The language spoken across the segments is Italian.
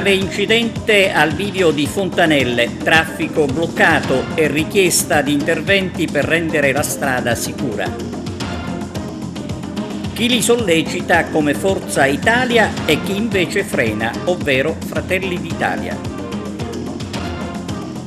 Grave incidente al bivio di Fontanelle, traffico bloccato e richiesta di interventi per rendere la strada sicura. Chi li sollecita come Forza Italia e chi invece frena, ovvero Fratelli d'Italia.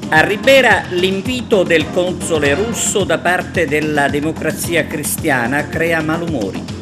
A Ribera l'invito del console russo da parte della democrazia cristiana crea malumori.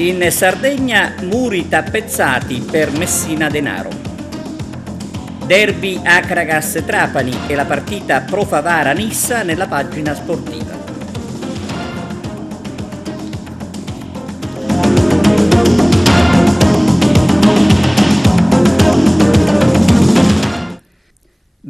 In Sardegna muri tappezzati per Messina Denaro. Derby Acragas Trapani e la partita Pro Favara Nissa nella pagina sportiva.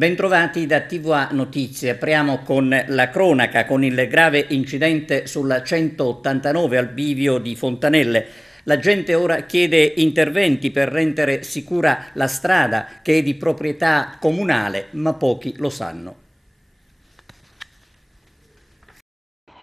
Bentrovati da TVA Notizie. Apriamo con la cronaca, con il grave incidente sulla 189 al bivio di Fontanelle. La gente ora chiede interventi per rendere sicura la strada che è di proprietà comunale, ma pochi lo sanno.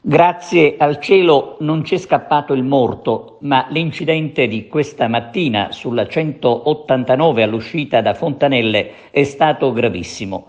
Grazie al cielo non c'è scappato il morto, ma l'incidente di questa mattina sulla 189 all'uscita da Fontanelle è stato gravissimo.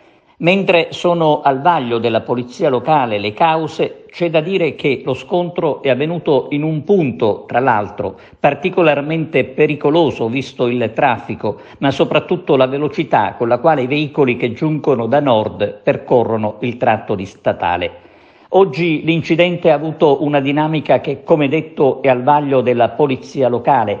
Mentre sono al vaglio della polizia locale le cause, c'è da dire che lo scontro è avvenuto in un punto, tra l'altro, particolarmente pericoloso visto il traffico, ma soprattutto la velocità con la quale i veicoli che giungono da nord percorrono il tratto di statale. Oggi l'incidente ha avuto una dinamica che, come detto, è al vaglio della polizia locale,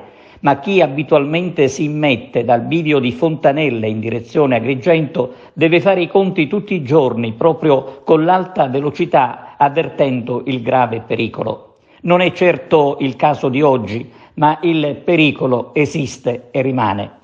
ma chi abitualmente si immette dal bivio di Fontanelle in direzione Agrigento deve fare i conti tutti i giorni proprio con l'alta velocità avvertendo il grave pericolo. Non è certo il caso di oggi, ma il pericolo esiste e rimane.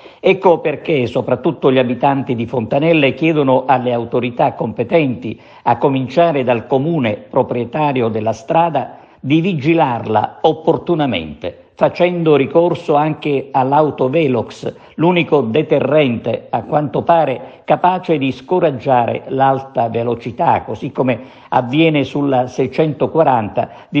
Ecco perché soprattutto gli abitanti di Fontanelle chiedono alle autorità competenti, a cominciare dal comune proprietario della strada, di vigilarla opportunamente, facendo ricorso anche all'autovelox, l'unico deterrente, a quanto pare, capace di scoraggiare l'alta velocità, così come avviene sulla 640 di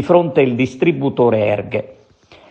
fronte al distributore Erghe.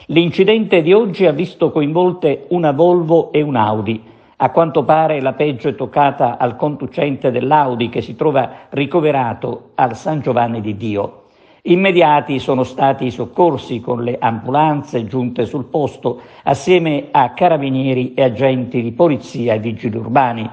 L'incidente di oggi ha visto coinvolte una Volvo e un Audi. A quanto pare la peggio è toccata al conducente dell'Audi che si trova ricoverato al San Giovanni di Dio. Immediati sono stati i soccorsi con le ambulanze giunte sul posto assieme a carabinieri e agenti di polizia e vigili urbani.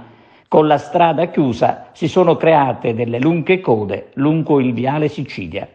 Con la strada chiusa si sono create delle lunghe code lungo il viale Sicilia.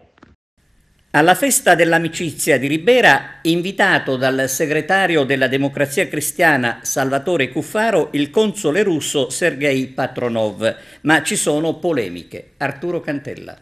Alla festa dell'amicizia di Ribera, invitato dal segretario della Democrazia Cristiana Salvatore Cuffaro, il console russo Sergei Patronov, ma ci sono polemiche. Arturo Cantella.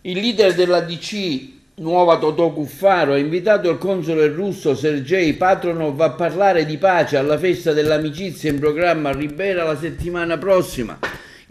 Il leader della DC, nuova Totò Cuffaro, ha invitato il console russo Sergei Patronov a parlare di pace alla festa dell'amicizia in programma a Ribera la settimana prossima.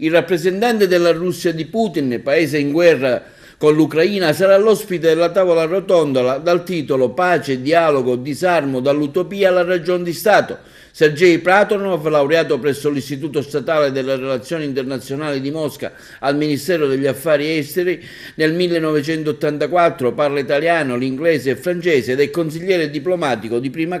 Il rappresentante della Russia di Putin, paese in guerra con l'Ucraina, sarà l'ospite della tavola rotonda dal titolo Pace, dialogo, disarmo dall'utopia alla ragion di Stato. Sergei Pratonov, laureato presso l'Istituto Statale delle Relazioni Internazionali di Mosca al Ministero degli Affari Esteri, nel 1984 parla italiano, l'inglese e francese ed è consigliere diplomatico di prima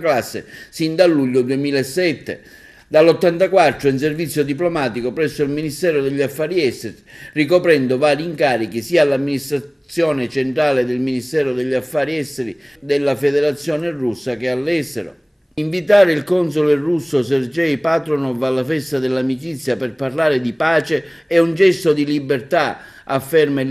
classe sin dal luglio 2007. Dall'84 in servizio diplomatico presso il Ministero degli Affari Esteri, ricoprendo vari incarichi sia all'amministrazione centrale del Ministero degli Affari Esteri della Federazione Russa che all'estero. Invitare il console russo Sergei Patronov alla festa dell'amicizia per parlare di pace è un gesto di libertà, afferma il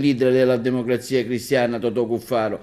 leader della democrazia cristiana Totò Cuffaro.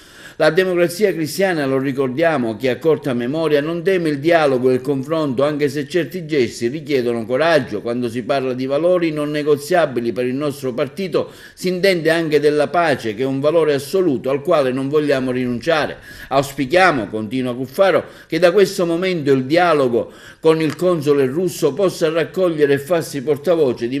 La democrazia cristiana, lo ricordiamo, chi ha corta memoria, non teme il dialogo e il confronto, anche se certi gesti richiedono coraggio. Quando si parla di valori non negoziabili per il nostro partito, si intende anche della pace, che è un valore assoluto al quale non vogliamo rinunciare. Auspichiamo, continua Cuffaro, che da questo momento il dialogo con il console russo possa raccogliere e farsi portavoce di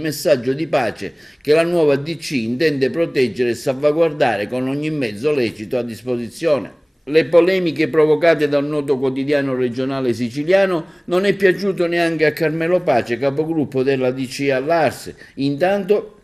messaggio di pace che la nuova DC intende proteggere e salvaguardare con ogni mezzo lecito a disposizione opposizione. Le polemiche provocate dal noto quotidiano regionale siciliano non è piaciuto neanche a Carmelo Pace, capogruppo della DC all'Ars. Intanto,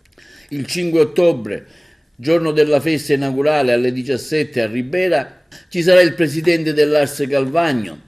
il 5 ottobre, giorno della festa inaugurale alle 17 a Ribera, Ci sarà il presidente dell'Ars Calvagno,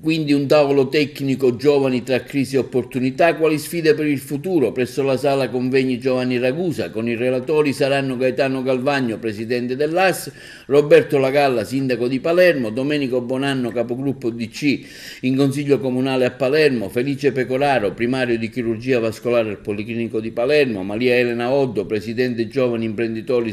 quindi un tavolo tecnico giovani tra crisi e opportunità, quali sfide per il futuro presso la sala convegni Giovanni Ragusa. Con i relatori saranno Gaetano Calvagno, presidente dell'AS, Roberto Lagalla, sindaco di Palermo, Domenico Bonanno, capogruppo DC in consiglio comunale a Palermo, Felice Pecoraro, primario di chirurgia vascolare al Policlinico di Palermo, Maria Elena Oddo, presidente giovani imprenditori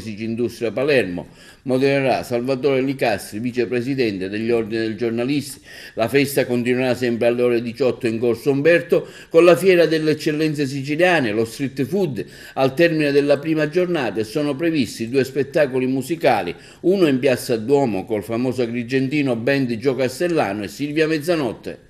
Sigindustria Palermo, modererà Salvatore Licastri, vicepresidente degli ordini del giornalisti. La festa continuerà sempre alle ore 18 in Corso Umberto con la Fiera delle Eccellenze Siciliane, lo street food. Al termine della prima giornata sono previsti due spettacoli musicali, uno in Piazza Duomo col famoso agrigentino band Gio Castellano e Silvia Mezzanotte.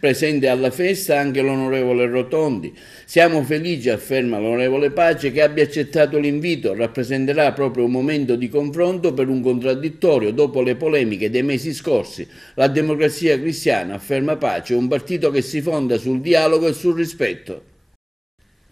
Presente alla festa anche l'onorevole Rotondi. Siamo felici, afferma l'onorevole Pace, che abbia accettato l'invito. Rappresenterà proprio un momento di confronto per un contraddittorio dopo le polemiche dei mesi scorsi. La democrazia cristiana, afferma Pace, è un partito che si fonda sul dialogo e sul rispetto.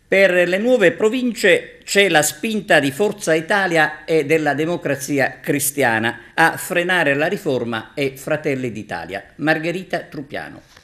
Per le nuove province c'è la spinta di Forza Italia e della democrazia cristiana a frenare la riforma e Fratelli d'Italia. Margherita Truppiano.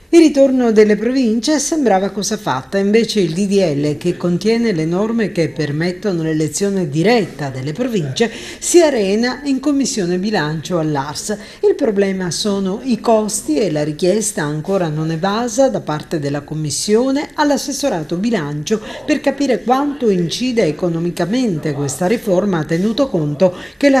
Il ritorno delle province sembrava cosa fatta, invece il DDL che contiene le norme che permettono l'elezione diretta delle province si arena in commissione bilancio all'ARS. Il problema sono i costi e la richiesta ancora non evasa da parte della commissione all'assessorato bilancio per capire quanto incide economicamente questa riforma tenuto conto che la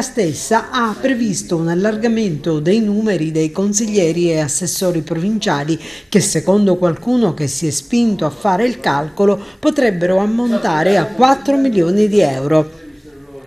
stessa ha previsto un allargamento dei numeri dei consiglieri e assessori provinciali che secondo qualcuno che si è spinto a fare il calcolo potrebbero ammontare a 4 milioni di euro.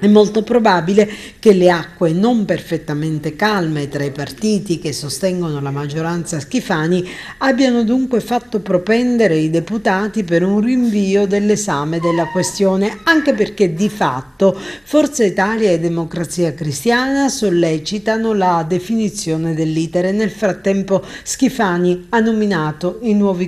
È molto probabile che le acque non perfettamente calme tra i partiti che sostengono la maggioranza Schifani abbiano dunque fatto propendere i deputati per un rinvio dell'esame della questione, anche perché di fatto Forza Italia e Democrazia Cristiana sollecitano la definizione dell'iter e nel frattempo Schifani ha nominato i nuovi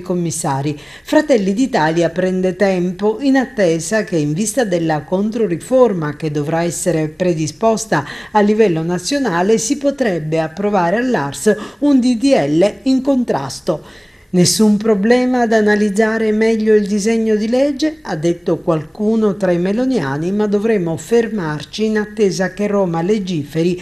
commissari. Fratelli d'Italia prende tempo in attesa che in vista della controriforma che dovrebbe dovrà essere predisposta a livello nazionale, si potrebbe approvare all'ARS un DDL in contrasto. Nessun problema ad analizzare meglio il disegno di legge, ha detto qualcuno tra i meloniani, ma dovremo fermarci in attesa che Roma legiferi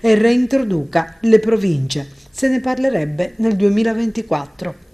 e reintroduca le province. Se ne parlerebbe nel 2024.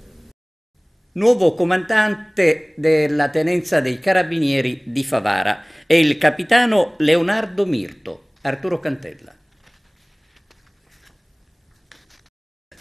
Nuovo comandante della tenenza dei carabinieri di Favara. È il capitano Leonardo Mirto, Arturo Cantella.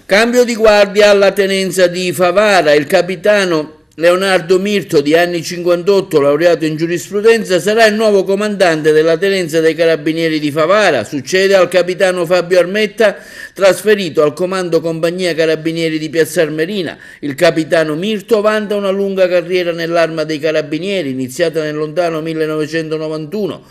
Cambio di guardia alla tenenza di Favara, il capitano Leonardo Mirto, di anni 58, laureato in giurisprudenza, sarà il nuovo comandante della tenenza dei carabinieri di Favara. Succede al capitano Fabio Armetta, trasferito al comando compagnia carabinieri di Piazza Armerina. Il capitano Mirto vanta una lunga carriera nell'arma dei carabinieri, iniziata nel lontano 1991.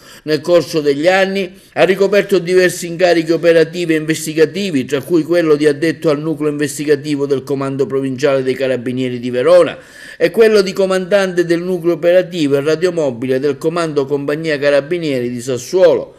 Nel corso degli anni ha ricoperto diversi incarichi operativi e investigativi, tra cui quello di addetto al nucleo investigativo del comando provinciale dei carabinieri di Verona e quello di comandante del nucleo operativo e radiomobile del comando compagnia carabinieri di Sassuolo.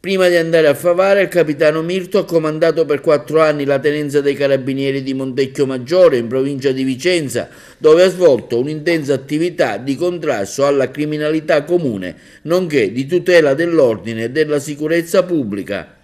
Prima di andare a Favara, il capitano Mirto ha comandato per quattro anni la tenenza dei carabinieri di Montecchio Maggiore, in provincia di Vicenza, dove ha svolto un'intensa attività di contrasto alla criminalità comune, nonché di tutela dell'ordine e della sicurezza pubblica.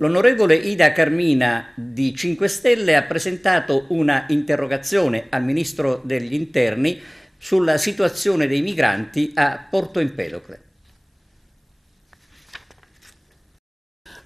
L'onorevole Ida Carmina di 5 Stelle ha presentato una interrogazione al Ministro degli Interni sulla situazione dei migranti a Porto Empedocle.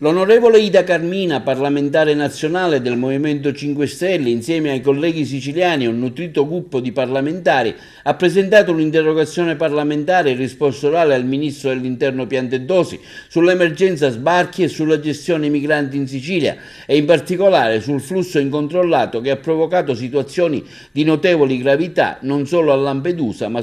L'onorevole Ida Carmina, parlamentare nazionale del Movimento 5 Stelle, insieme ai colleghi siciliani e un nutrito gruppo di parlamentari, ha presentato un'interrogazione parlamentare in risposta orale al Ministro dell'Interno Piantedosi sull'emergenza sbarchi e sulla gestione migranti in Sicilia e in particolare sul flusso incontrollato che ha provocato situazioni di notevoli gravità non solo a Lampedusa ma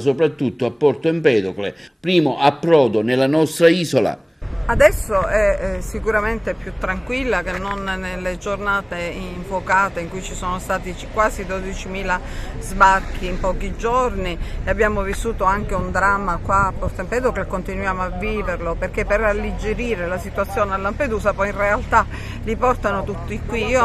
soprattutto a Porto Empedocle, primo approdo nella nostra isola Adesso è sicuramente più tranquilla che non nelle giornate infuocate in cui ci sono stati quasi 12.000 sbarchi in pochi giorni e abbiamo vissuto anche un dramma qua a Porto Empedocle e continuiamo a viverlo perché per alleggerire la situazione a Lampedusa poi in realtà li portano tutti qui. Io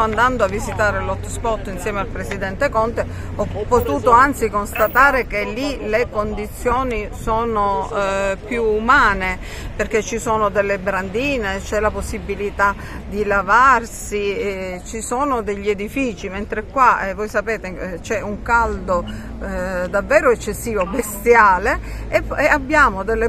andando a visitare l'hotspot insieme al Presidente Conte ho potuto anzi constatare che lì le condizioni sono eh, più umane perché ci sono delle brandine, c'è la possibilità di lavarsi, eh, ci sono degli edifici, mentre qua eh, voi sapete eh, c'è un caldo eh, davvero eccessivo, bestiale e, e, abbiamo delle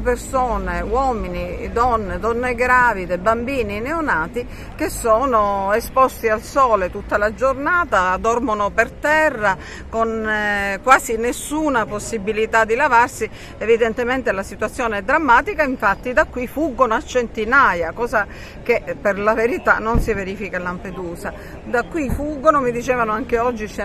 persone, uomini, donne, donne gravide, bambini, neonati che sono esposti al sole tutta la giornata, dormono per terra con eh, quasi nessuna possibilità di lavarsi, evidentemente la situazione è drammatica, infatti da qui fuggono a centinaia cosa che per la verità non si verifica a Lampedusa. Da qui fuggono, mi dicevano anche oggi ce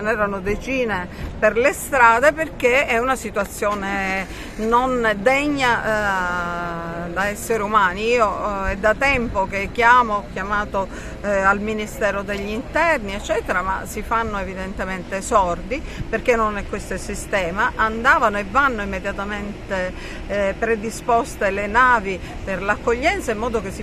n'erano decine per le strade perché è una situazione non degna eh, da esseri umani. Io eh, è da tempo che chiamo, ho chiamato eh, al Ministero degli Interni, eccetera, ma si fanno evidentemente sordi perché non è questo il sistema. Andavano e vanno immediatamente eh, predisposte le navi per l'accoglienza in modo che si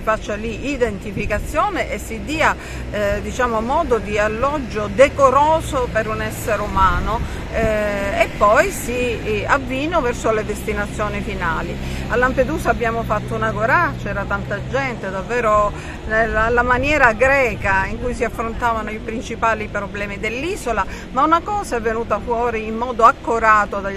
faccia lì identificazione e si dia eh, diciamo, modo di alloggio decoroso per un essere umano eh, e poi si eh, avvino verso le destinazioni finali. A Lampedusa abbiamo fatto una gorà, c'era tanta gente, davvero alla maniera greca in cui si affrontavano i principali problemi dell'isola, ma una cosa è venuta fuori in modo accorato dagli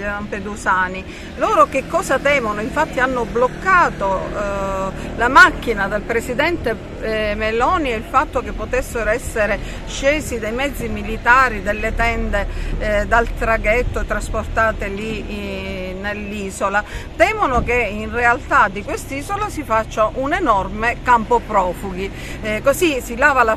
lampedusani. Loro che cosa temono? Infatti hanno bloccato eh, la macchina del presidente eh, Meloni e il fatto che potessero essere scesi dei mezzi militari, delle tende eh, dal traghetto trasportate lì nell'isola. Temono che in realtà di quest'isola si faccia un enorme campo profughi. Eh, così si lava la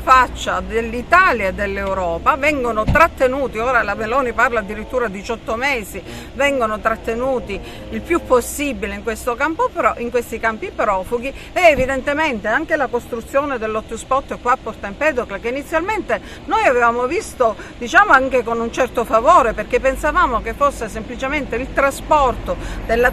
faccia dell'Italia e dell'Europa, vengono trattenuti, ora la Meloni parla addirittura 18 mesi, vengono trattenuti il più possibile in, campo, in questi campi profughi e evidentemente anche la costruzione dell'hotspot qua a Porta Empedocle che inizialmente noi avevamo visto diciamo anche con un certo favore perché pensavamo che fosse semplicemente il trasporto della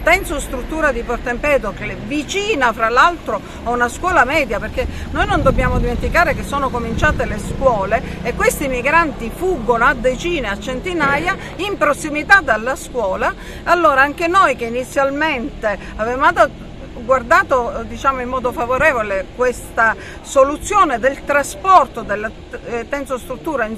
tensostruttura di Porta Empedocle vicina fra l'altro a una scuola media perché noi non dobbiamo dimenticare che sono cominciate le scuole e questi migranti fuggono a decine, a centinaia in prossimità dalla scuola. Allora anche noi che inizialmente avevamo dato guardato diciamo, in modo favorevole questa soluzione del trasporto della eh, tensostruttura in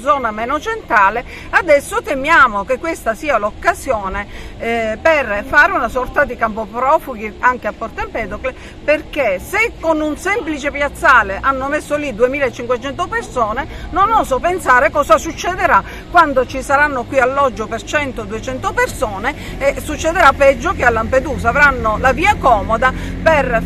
zona meno centrale, adesso temiamo che questa sia l'occasione eh, per fare una sorta di campo profughi anche a Porto Empedocle perché se con un semplice piazzale hanno messo lì 2500 persone non oso pensare cosa succederà quando ci saranno qui alloggio per 100-200 persone e succederà peggio che a Lampedusa avranno la via comoda per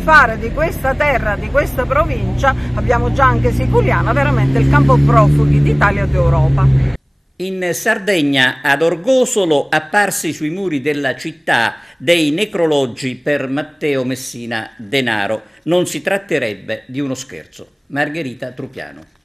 fare di questa terra, di questa provincia, abbiamo già anche Siculiana, veramente il campo profughi d'Italia e d'Europa. In Sardegna, ad Orgosolo, apparsi sui muri della città dei necrologi per Matteo Messina Denaro. Non si tratterebbe di uno scherzo. Margherita Trupiano.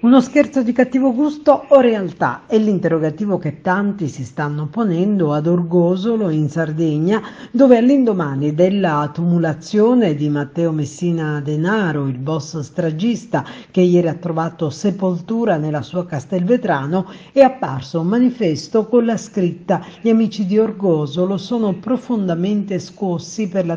Uno scherzo di cattivo gusto o realtà è l'interrogativo che tanti si stanno ponendo ad Orgosolo in Sardegna, dove all'indomani della tumulazione di Matteo Messina Denaro, il boss stragista che ieri ha trovato sepoltura nella sua Castelvetrano, è apparso un manifesto con la scritta Gli amici di Orgosolo sono profondamente scossi per la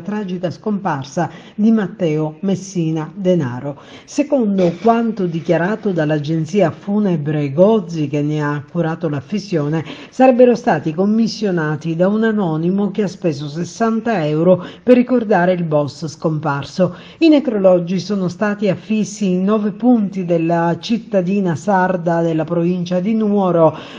tragica scomparsa di Matteo Messina Denaro. Secondo quanto dichiarato dalla dall'agenzia funebre Gozzi che ne ha curato l'affissione sarebbero stati commissionati da un anonimo che ha speso 60 euro per ricordare il boss scomparso. I necrologi sono stati affissi in nove punti della cittadina sarda della provincia di Nuoro,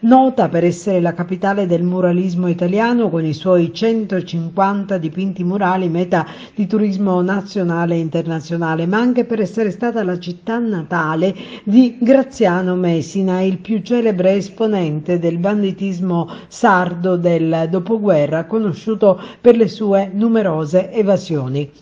nota per essere la capitale del muralismo italiano con i suoi 150 dipinti murali meta di turismo nazionale e internazionale, ma anche per essere stata la città natale di Graziano Messina, il più celebre esponente del banditismo sardo del dopoguerra, conosciuto per le sue numerose evasioni.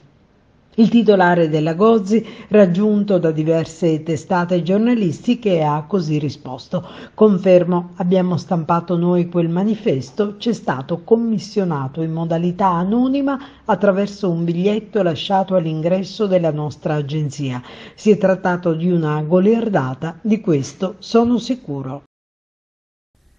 Il titolare della Gozzi, raggiunto da diverse testate giornalistiche, ha così risposto: Confermo, abbiamo stampato noi quel manifesto, c'è stato commissionato in modalità anonima attraverso un biglietto lasciato all'ingresso della nostra agenzia. Si è trattato di una goliardata, di questo sono sicuro.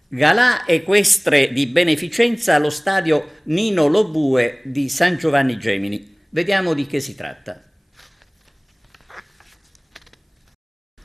Galà equestre di beneficenza allo stadio Nino Lobue di San Giovanni Gemini. Vediamo di che si tratta.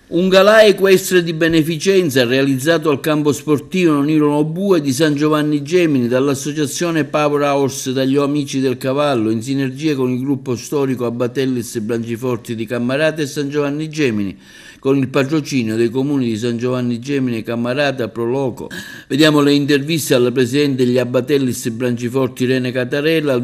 Un galà equestre di beneficenza realizzato al campo sportivo Nilo Bue di San Giovanni Gemini dall'associazione Power House dagli Amici del Cavallo in sinergia con il gruppo storico Abatellis Blanciforti di Cammarate e San Giovanni Gemini con il patrocinio dei comuni di San Giovanni Gemini, Cammarata, Proloco. Vediamo le interviste al presidente degli Abbatellis Branciforti Irene Catarella, al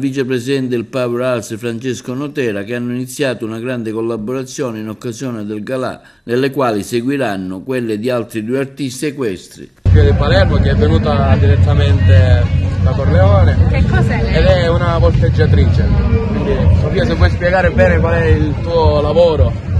vicepresidente del Power House Francesco Notera, che hanno iniziato una grande collaborazione in occasione del Galà, nelle quali seguiranno quelle di altri due artisti equestri. di Palermo che è venuta direttamente da Corleone che cos'è lei? ed è una volteggiatrice quindi Sofia se puoi spiegare bene qual è il tuo lavoro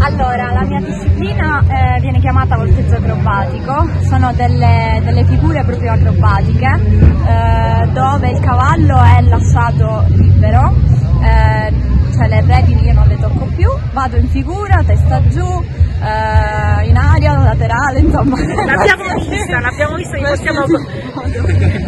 allora, la mia disciplina eh, viene chiamata volteggio acrobatico, sono delle, delle figure proprio acrobatiche eh, dove il cavallo è lasciato libero, eh, cioè le redini io non le tocco più, vado in figura, testa giù, eh, in aria, laterale, insomma. L'abbiamo vista, l'abbiamo vista, gli possiamo...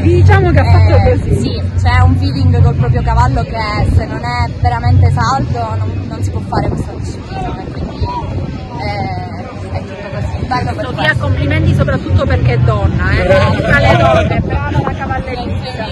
diciamo che ha fatto eh, così. Sì, c'è un feeling col proprio cavallo che se non è veramente saldo non, non si può fare questa disciplina eh, è tutto così. Bello per Sofia, complimenti soprattutto perché è donna, eh? tra le donne, brava la cavallerizza.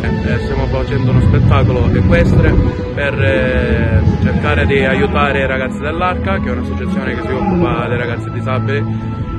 Eh, stiamo facendo uno spettacolo equestre per eh, cercare di aiutare i ragazzi dell'Arca, che è un'associazione che si occupa dei ragazzi disabili,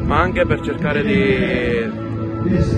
ma anche per cercare di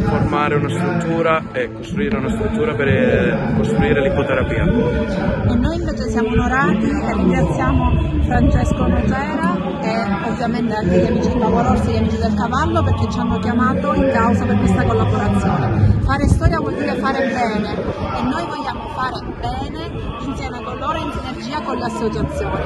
formare una struttura e costruire una struttura per eh, costruire l'ipoterapia. E noi invece siamo onorati e ringraziamo Francesco Nocera e ovviamente anche gli amici di Pavolorsi gli amici del cavallo perché ci hanno chiamato in causa per questa collaborazione. Fare storia vuol dire fare bene e noi vogliamo fare bene insieme con loro in sinergia con le associazioni.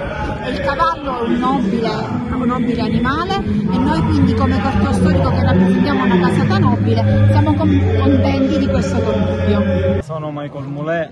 Il cavallo è un nobile, un nobile animale e noi quindi come corpo storico che rappresentiamo una casata nobile siamo contenti di questo connubio. Sono Michael Moulet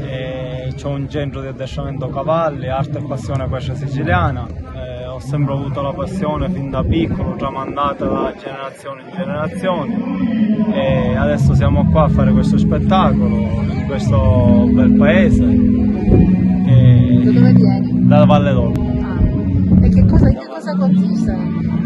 e ho un centro di addestramento cavalli, arte e passione pesce siciliana. Ho sempre avuto la passione fin da piccolo, tramandata da generazione in generazione e adesso siamo qua a fare questo spettacolo in questo bel paese. E... Da dove vieni? Dalla Valle d'Oro. Ah. E che cosa, che cosa consiste?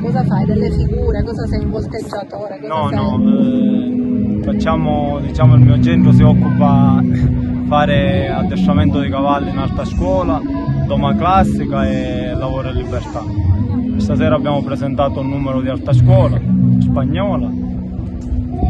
Cosa fai? Delle figure? Cosa sei un volteggiatore? No, sei? no, eh, facciamo, diciamo il mio centro si occupa fare addestramento di cavalli in alta scuola, doma classica e lavoro in libertà. Stasera abbiamo presentato un numero di alta scuola spagnola.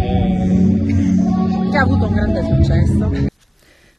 E... Che ha avuto un grande successo.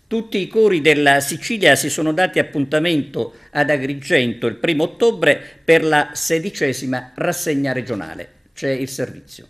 Tutti i cori della Sicilia si sono dati appuntamento ad Agrigento il primo ottobre per la sedicesima rassegna regionale. C'è il servizio.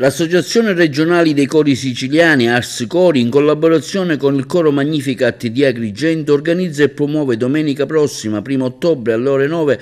L'Associazione regionale dei cori siciliani, Ars Cori, in collaborazione con il coro Magnificat di Agrigento, organizza e promuove domenica prossima, 1 ottobre, alle ore 9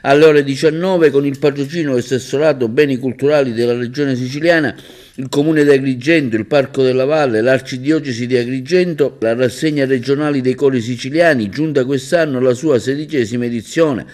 alle ore 19, con il patrocinio del Sessorato Beni Culturali della Regione Siciliana, il Comune di Agrigento, il Parco della Valle, l'Arcidiocesi di Agrigento, la rassegna regionale dei cori siciliani, giunta quest'anno alla sua sedicesima edizione,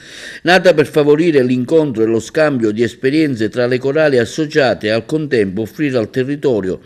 nata per favorire l'incontro e lo scambio di esperienze tra le corali associate e al contempo offrire al territorio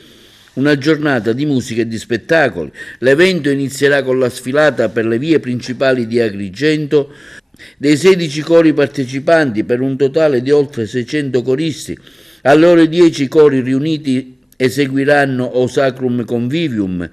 una giornata di musica e di spettacoli. L'evento inizierà con la sfilata per le vie principali di Agrigento dei 16 cori partecipanti per un totale di oltre 600 coristi alle ore 10 i cori riuniti eseguiranno O Sacrum Convivium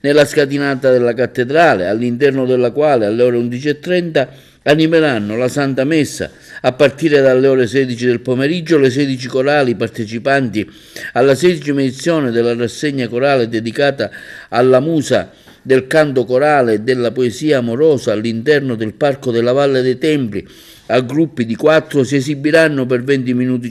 nella scatinata della cattedrale, all'interno della quale alle ore 11.30 animeranno la Santa Messa a partire dalle ore 16 del pomeriggio le 16 corali partecipanti alla sedicima edizione della rassegna corale dedicata alla musa del canto corale e della poesia amorosa all'interno del Parco della Valle dei Templi, a gruppi di quattro si esibiranno per 20 minuti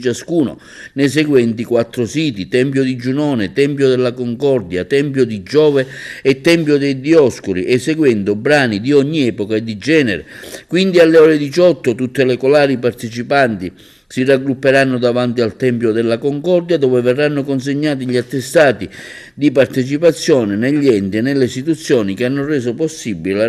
ciascuno nei seguenti quattro siti, Tempio di Giunone, Tempio della Concordia, Tempio di Giove e Tempio dei Dioscuri, eseguendo brani di ogni epoca e di genere. Quindi alle ore 18 tutte le colari partecipanti si raggrupperanno davanti al Tempio della Concordia dove verranno consegnati gli attestati di partecipazione negli enti e nelle istituzioni che hanno reso possibile la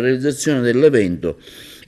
realizzazione dell'evento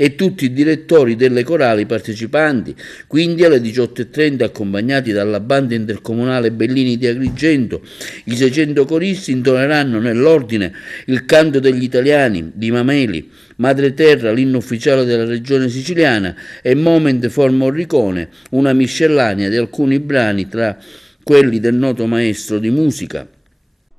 e tutti i direttori delle corali partecipanti, quindi alle 18.30 accompagnati dalla banda intercomunale Bellini di Agrigento, i 600 coristi intoneranno nell'ordine il canto degli italiani di Mameli, Madre Terra, l'inno ufficiale della regione siciliana e Moment for Morricone, una miscellanea di alcuni brani tra quelli del noto maestro di musica.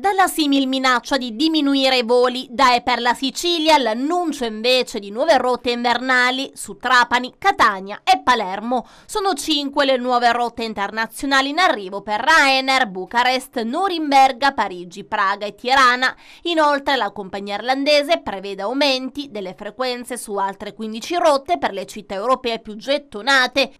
Dalla simil minaccia di diminuire i voli da e per la Sicilia l'annuncio invece di nuove rotte invernali su Trapani, Catania e Palermo. Sono cinque le nuove rotte internazionali in arrivo per Ryanair, Bucarest, Norimberga, Parigi, Praga e Tirana. Inoltre la compagnia irlandese prevede aumenti delle frequenze su altre 15 rotte per le città europee più gettonate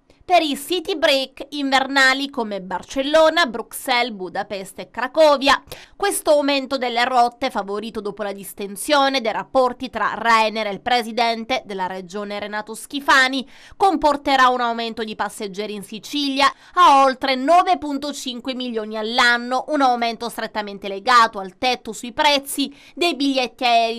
per i city break invernali come Barcellona, Bruxelles, Budapest e Cracovia. Questo aumento delle rotte, favorito dopo la distensione dei rapporti tra Rainer e il presidente della regione Renato Schifani, comporterà un aumento di passeggeri in Sicilia a oltre 9,5 milioni all'anno, un aumento strettamente legato al tetto sui prezzi dei biglietti aerei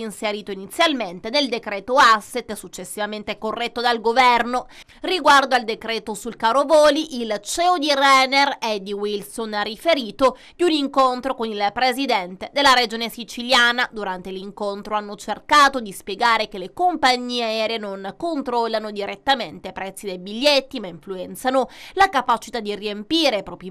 inserito inizialmente nel decreto asset successivamente corretto dal governo. Riguardo al decreto sul caro voli, il CEO di Renner, Eddie Wilson, ha riferito di un incontro con il presidente della regione siciliana. Durante l'incontro hanno cercato di spiegare che le compagnie aeree non controllano direttamente i prezzi dei biglietti, ma influenzano la capacità di riempire i propri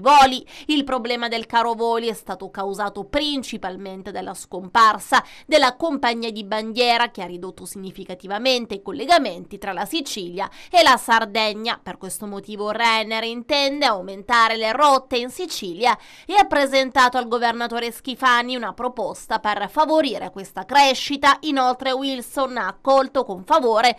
voli. Il problema del caro voli è stato causato principalmente dalla scomparsa della compagnia di bandiera che ha ridotto significativamente i collegamenti tra la Sicilia e la Sardegna. Per questo motivo motivo Renner intende aumentare le rotte in Sicilia e ha presentato al governatore Schifani una proposta per favorire questa crescita. Inoltre Wilson ha accolto con favore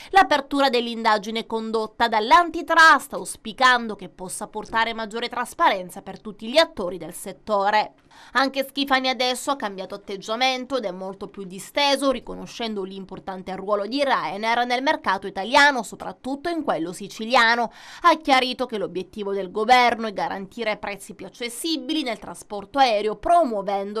l'apertura dell'indagine condotta dall'antitrust, auspicando che possa portare maggiore trasparenza per tutti gli attori del settore. Anche Schifani adesso ha cambiato atteggiamento ed è molto più disteso, riconoscendo l'importante ruolo di Ryanair nel mercato italiano, soprattutto in quello siciliano. Ha chiarito che l'obiettivo del governo è garantire prezzi più accessibili nel trasporto aereo, promuovendo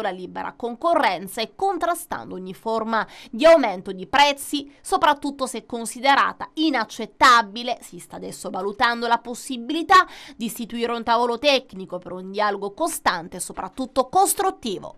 la libera concorrenza e contrastando ogni forma di aumento di prezzi, soprattutto se considerata inaccettabile. Si sta adesso valutando la possibilità di istituire un tavolo tecnico per un dialogo costante, soprattutto costruttivo.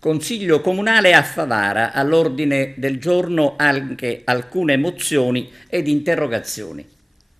Consiglio Comunale a Favara, all'ordine del giorno anche alcune mozioni ed interrogazioni.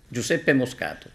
Giuseppe Moscato.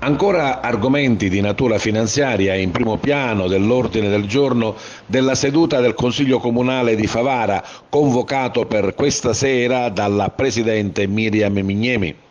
Ancora argomenti di natura finanziaria in primo piano dell'ordine del giorno della seduta del Consiglio Comunale di Favara, convocato per questa sera dalla Presidente Miriam Mignemi.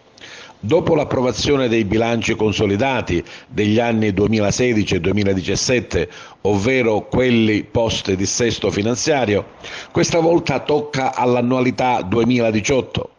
Dopo l'approvazione dei bilanci consolidati degli anni 2016 e 2017, ovvero quelli post dissesto finanziario, questa volta tocca all'annualità 2018.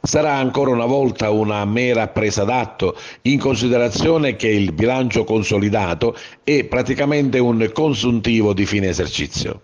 Sarà ancora una volta una mera presa d'atto, in considerazione che il bilancio consolidato è praticamente un consuntivo di fine esercizio.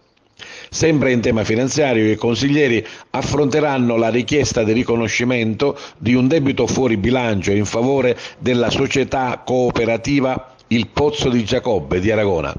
Sempre in tema finanziario, i consiglieri affronteranno la richiesta di riconoscimento di un debito fuori bilancio in favore della società cooperativa Il Pozzo di Giacobbe di Aragona.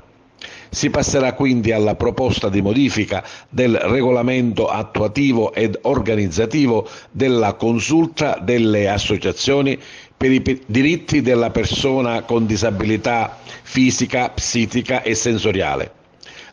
Si passerà quindi alla proposta di modifica del regolamento attuativo ed organizzativo della consulta delle associazioni per i diritti della persona con disabilità fisica, psichica e sensoriale.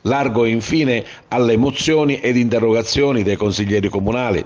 Largo infine alle mozioni ed interrogazioni dei consiglieri comunali.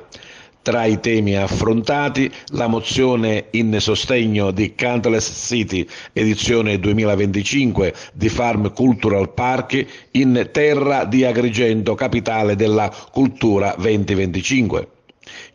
Tra i temi affrontati la mozione in sostegno di Countless City, edizione 2025 di Farm Cultural Park in terra di Agrigento, capitale della cultura 2025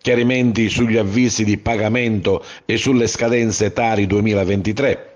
chiarimenti sugli avvisi di pagamento e sulle scadenze Tari 2023,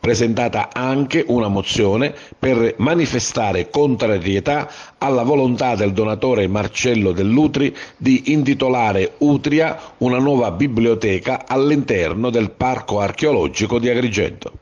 presentata anche una mozione per manifestare contrarietà alla volontà del donatore Marcello Dell'Utri di intitolare Utria una nuova biblioteca all'interno del Parco archeologico di Agrigento.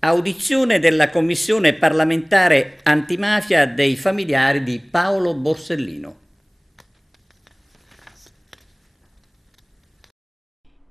Audizione della Commissione parlamentare antimafia dei familiari di Paolo Borsellino.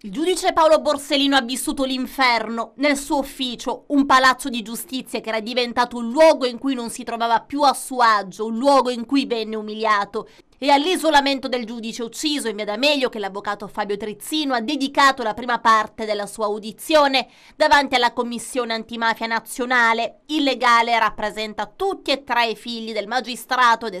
Il giudice Paolo Borsellino ha vissuto l'inferno nel suo ufficio, un palazzo di giustizia che era diventato un luogo in cui non si trovava più a suo agio, un luogo in cui venne umiliato e all'isolamento del giudice ucciso in via D'Amelio che l'avvocato Fabio Trizzino ha dedicato la prima parte della sua audizione davanti alla Commissione Antimafia Nazionale. Il legale rappresenta tutti e tre i figli del magistrato ed è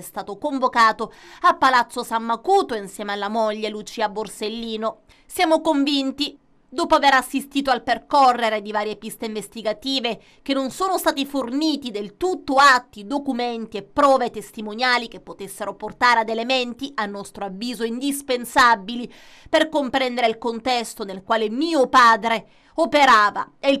stato convocato a Palazzo San Macuto insieme alla moglie Lucia Borsellino. Siamo convinti dopo aver assistito al percorrere di varie piste investigative che non sono stati forniti del tutto atti, documenti e prove testimoniali che potessero portare ad elementi, a nostro avviso, indispensabili per comprendere il contesto nel quale mio padre operava e il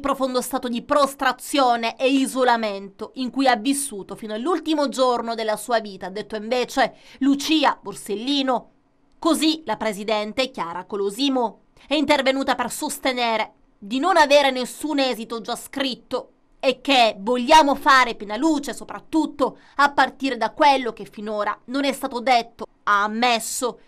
profondo stato di prostrazione e isolamento in cui ha vissuto fino all'ultimo giorno della sua vita, ha detto invece Lucia Borsellino. Così la presidente Chiara Colosimo è intervenuta per sostenere di non avere nessun esito già scritto e che vogliamo fare piena luce soprattutto a partire da quello che finora non è stato detto, ha ammesso.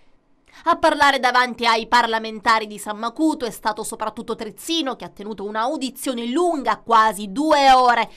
A parlare davanti ai parlamentari di San Macuto è stato soprattutto Trezzino che ha tenuto un'audizione lunga, quasi due ore,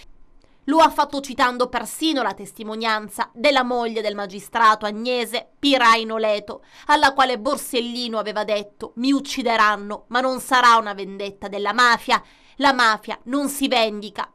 lo ha fatto citando persino la testimonianza della moglie del magistrato Agnese Piraino Leto, alla quale Borsellino aveva detto mi uccideranno, ma non sarà una vendetta della mafia, la mafia non si vendica.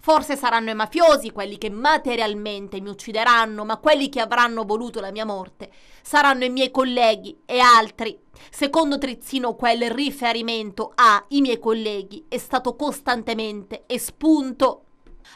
Forse saranno i mafiosi quelli che materialmente mi uccideranno, ma quelli che avranno voluto la mia morte saranno i miei colleghi e altri. Secondo Trizzino quel riferimento a i miei colleghi è stato costantemente espunto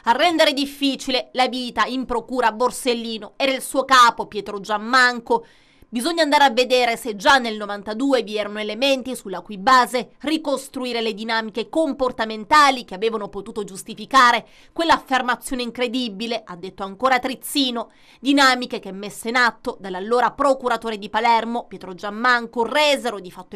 a rendere difficile la vita in procura a Borsellino era il suo capo Pietro Giammanco. Bisogna andare a vedere se già nel 92 vi erano elementi sulla cui base ricostruire le dinamiche comportamentali che avevano potuto giustificare quell'affermazione incredibile, ha detto ancora Trizzino, dinamiche che messe in atto dall'allora procuratore di Palermo, Pietro Giammanco, resero di fatto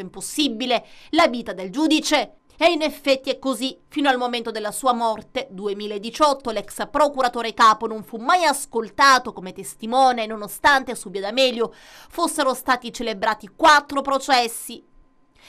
impossibile la vita del giudice e in effetti è così. Fino al momento della sua morte, 2018, l'ex procuratore capo non fu mai ascoltato come testimone, nonostante su Via D'Amelio fossero stati celebrati quattro processi.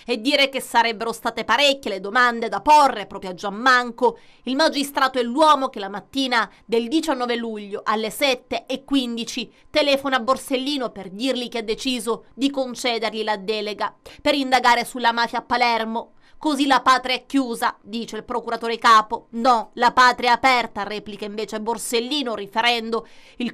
E dire che sarebbero state parecchie le domande da porre proprio a Giammanco, il magistrato è l'uomo che la mattina del 19 luglio alle 7.15 telefona a Borsellino per dirgli che ha deciso di concedergli la delega per indagare sulla mafia a Palermo Così la patria è chiusa, dice il procuratore capo. No, la patria è aperta, replica invece Borsellino riferendo il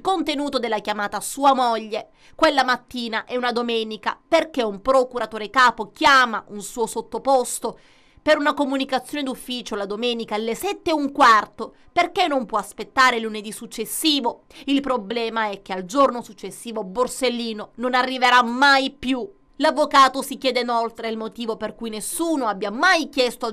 contenuto della chiamata a sua moglie. Quella mattina è una domenica, perché un procuratore capo chiama un suo sottoposto per una comunicazione d'ufficio la domenica alle sette e un quarto, perché non può aspettare lunedì successivo? Il problema è che al giorno successivo Borsellino non arriverà mai più L'avvocato si chiede inoltre il motivo per cui nessuno abbia mai chiesto a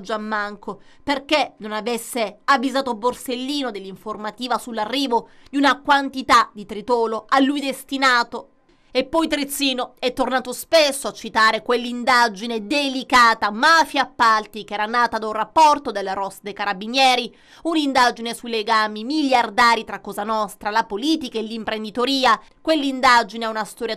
Giammanco perché non avesse avvisato Borsellino dell'informativa sull'arrivo di una quantità di tritolo a lui destinato e poi Trezzino è tornato spesso a citare quell'indagine delicata mafia appalti che era nata da un rapporto delle ROS dei Carabinieri, un'indagine sui legami miliardari tra Cosa Nostra, la politica e l'imprenditoria. Quell'indagine è una storia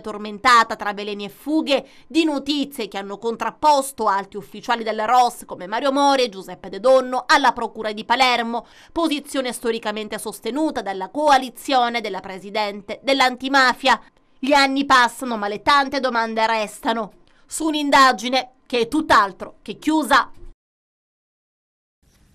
tormentata tra veleni e fughe di notizie che hanno contrapposto alti ufficiali delle ROS come Mario Mori e Giuseppe De Donno alla Procura di Palermo, posizione storicamente sostenuta dalla coalizione della Presidente dell'antimafia. Gli anni passano, ma le tante domande restano su un'indagine che è tutt'altro che chiusa.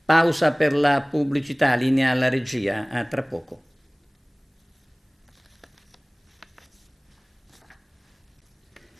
Pausa per la pubblicità, linea alla regia, a tra poco.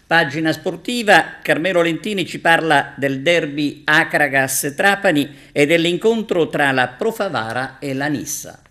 Pagina sportiva, Carmelo Lentini ci parla del derby Acragas-Trapani e dell'incontro tra la Profavara e la Nissa.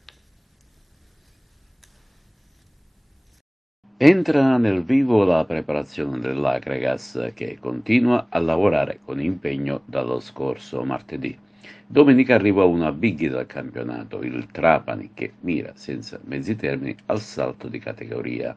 Entra nel vivo la preparazione dell'Acragas che continua a lavorare con impegno dallo scorso martedì. Domenica arriva una big del campionato, il Trapani, che mira senza mezzi termini al salto di categoria.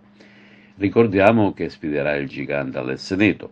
Ricordiamo che sfiderà il gigante all'Esseneto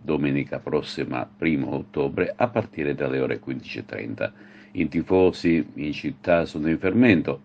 domenica prossima, 1 ottobre, a partire dalle ore 15.30. I tifosi in città sono in fermento,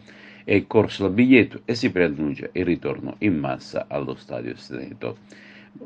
è corso il biglietto e si preannuncia il ritorno in massa allo stadio Seneto.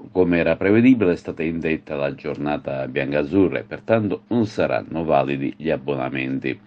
Come era prevedibile è stata indetta la giornata biancazzurra e pertanto non saranno validi gli abbonamenti.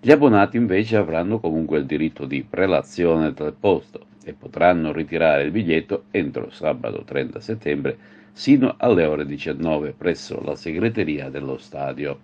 Gli abbonati invece avranno comunque il diritto di prelazione del posto e potranno ritirare il biglietto entro sabato 30 settembre sino alle ore 19 presso la segreteria dello stadio.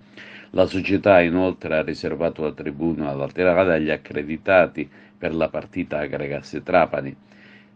La società inoltre ha riservato la tribuna laterale agli accreditati per la partita Agregas Trapani.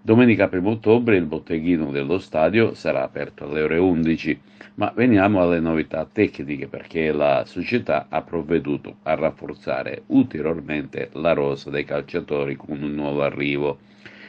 Domenica 1 ottobre il botteghino dello stadio sarà aperto alle ore 11, ma veniamo alle novità tecniche perché la società ha provveduto a rafforzare ulteriormente la rosa dei calciatori con un nuovo arrivo.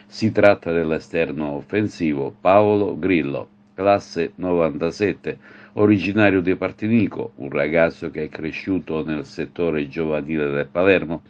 Si tratta dell'esterno offensivo Paolo Grillo, classe 97, originario di Partinico, un ragazzo che è cresciuto nel settore giovanile del Palermo,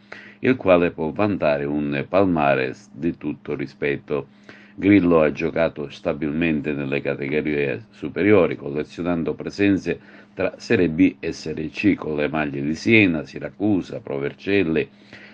il quale può vantare un palmares di tutto rispetto. Grillo ha giocato stabilmente nelle categorie superiori, collezionando presenze tra Serie B e Serie C con le maglie di Siena, Siracusa, Provercelli,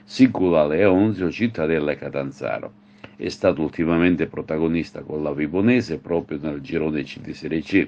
Sicula Leonzio, Cittadella e Catanzaro. È stato ultimamente protagonista con la Vibonese proprio nel girone C di Serie C.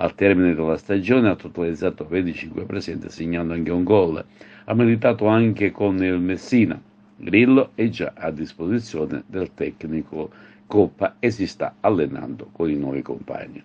Al termine della stagione ha totalizzato 25 presenze segnando anche un gol. Ha militato anche con il Messina. Grillo è già a disposizione del tecnico Coppa e si sta allenando con i nuovi compagni.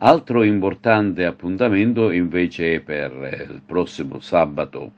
Altro importante appuntamento invece è per il prossimo sabato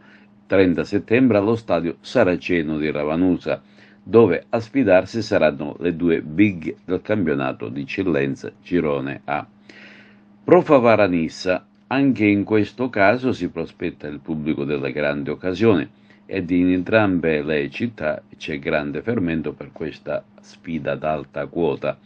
30 settembre allo stadio Saraceno di Ravanusa dove a sfidarsi saranno le due big del campionato di eccellenza Girone A. Pro Favaranissa, anche in questo caso si prospetta il pubblico delle grandi occasioni ed in entrambe le città c'è grande fermento per questa sfida ad alta quota.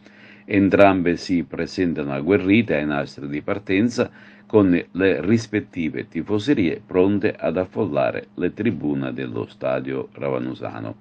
Entrambe si presentano agguerrite ai nastri di partenza con le rispettive tifoserie pronte ad affollare le tribune dello stadio ravanusano.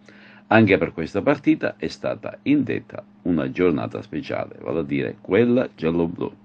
Anche per questa partita è stata indetta una giornata speciale, vale a dire quella giallo-blu.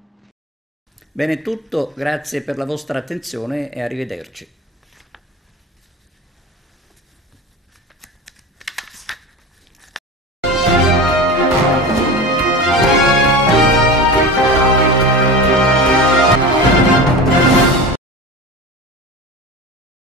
Bene tutto, grazie per la vostra attenzione e arrivederci.